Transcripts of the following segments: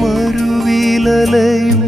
മരുവിലലയും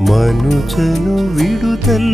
മനുജനു വിടുതൽ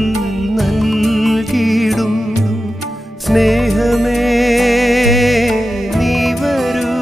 നൽകിയിടും. സ്നേഹമേ നീ വരൂ.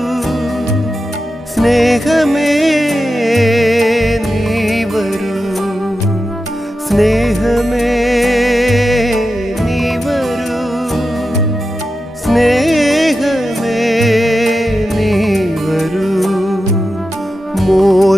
സ്നേഹമേ നീ വരൂ. സ്നേഹമേ നീ വരൂ. സ്നേഹമേ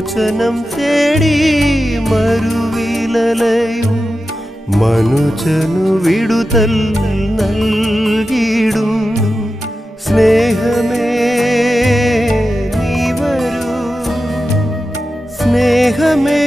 മോചനം തേടി മരുവിലലയും മനുജനു വിടുതൽ നൽകിയിടും സ്നേഹമേ നീ വരൂ. സ്നേഹമേ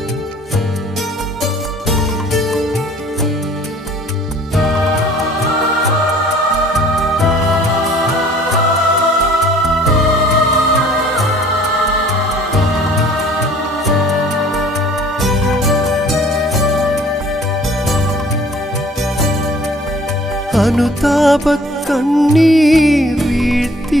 അനുതാപ കണ്ണീർ വീഴ്ത്തിക്കരയുമ്പോൾ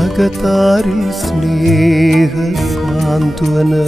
അകതാരിൽ സ്നേഹ സാന്ത്വനമായി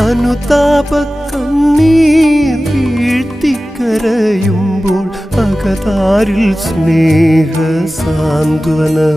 അനുതാപ കണ്ണീർ വീഴ്ത്തിക്കരയുമ്പോൾ അകതാരിൽ സ്നേഹ സാന്ത്വനമായി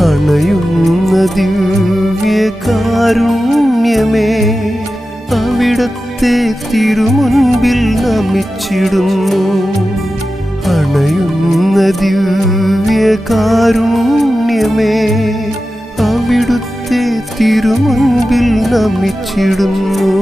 അണയുന്ന ദിവ്യകാരുണ്യമേ അവിടത്തെ തിരുമുൻപിൽ നമിച്ചിടുന്നു. അണയുന്ന ദിവ്യകാരുണ്യമേ അവിടുത്തെ തിരുമുൻപിൽ നമിച്ചിടുന്നു.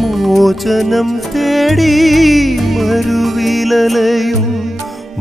മോചനം തേടി മരുവിലലയും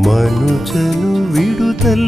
മനുജനു വിടുതൽ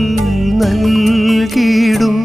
നൽകിയിടും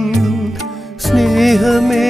സ്നേഹമേ.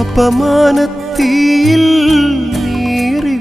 അപമാനത്തിയിൽ നീറിപ്പിടയുമ്പോൾ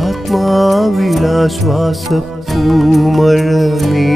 ആത്മാവിലാശ്വാസ പൂമഴമേ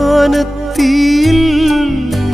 അപമാനത്തിയിൽ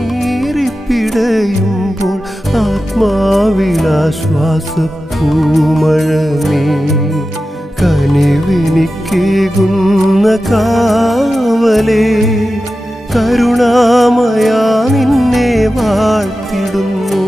നീറിപ്പിടയുമ്പോൾ ആത്മാവിലാശ്വാസ പൂമഴമേ കനിവെനിക്കേകുന്ന കാവലേ കരുണാമയ നിന്നെ വാഴ്ത്തിടുന്നു.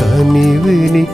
കനിവെനിക്കേകുന്ന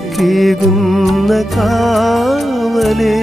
കാവലേ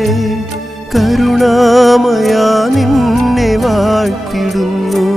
കരുണാമയ നിന്നെ വാഴ്ത്തിടുന്നു.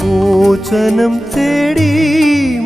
മോചനം തേടി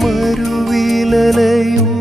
മരുവിലലയും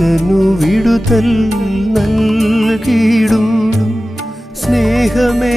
മനുജനു വിടുതൽ നൽകിയിടും സ്നേഹമേ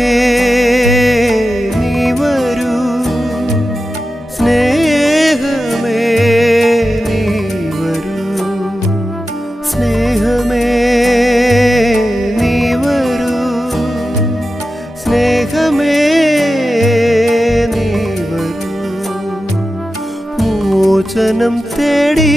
മനുജനം തേടി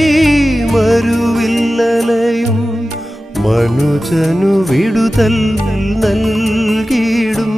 മരുവില്ലലയും മനുജനു വിടുതൽ നൽകിയിടും.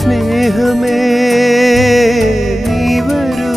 സ്നേഹമേ നീ വരൂ.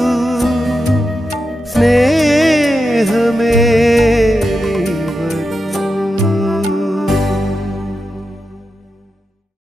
സ്നേഹമേ